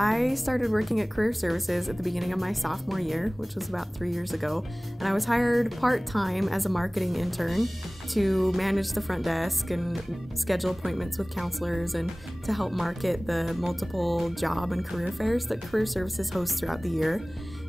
I started working at Career Services at the beginning of my sophomore year, which was about three years ago, and I was hired part time as a marketing intern to manage the front desk and schedule appointments with counselors and to help market the multiple job and career fairs that Career Services hosts throughout the year.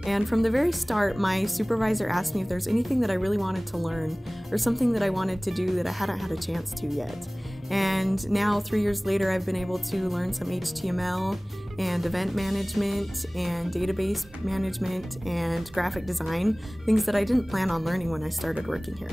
And from the very start, my supervisor asked me if there's anything that I really wanted to learn or something that I wanted to do that I hadn't had a chance to yet. And now, three years later, I've been able to learn some HTML and event management and database management and graphic design, things that I didn't plan on learning when I started working here.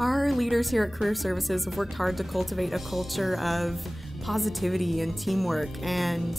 Our leaders here at Career Services have worked hard to cultivate a culture of positivity and teamwork and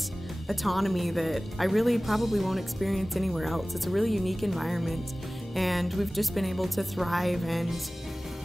autonomy that I really probably won't experience anywhere else. It's a really unique environment, and we've just been able to thrive. And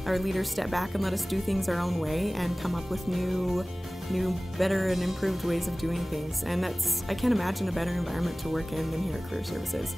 our leaders step back and let us do things our own way and come up with new, new, better, and improved ways of doing things. And that's I can't imagine a better environment to work in than here at Career Services.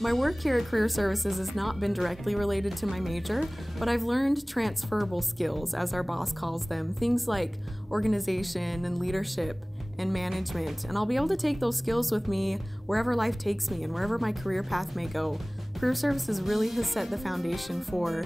My work here at Career Services has not been directly related to my major, but I've learned transferable skills, as our boss calls them, things like organization and leadership and management. And I'll be able to take those skills with me wherever life takes me and wherever my career path may go. Career Services really has set the foundation for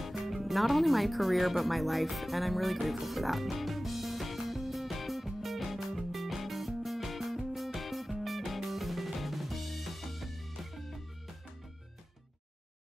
not only my career but my life, and I'm really grateful for that.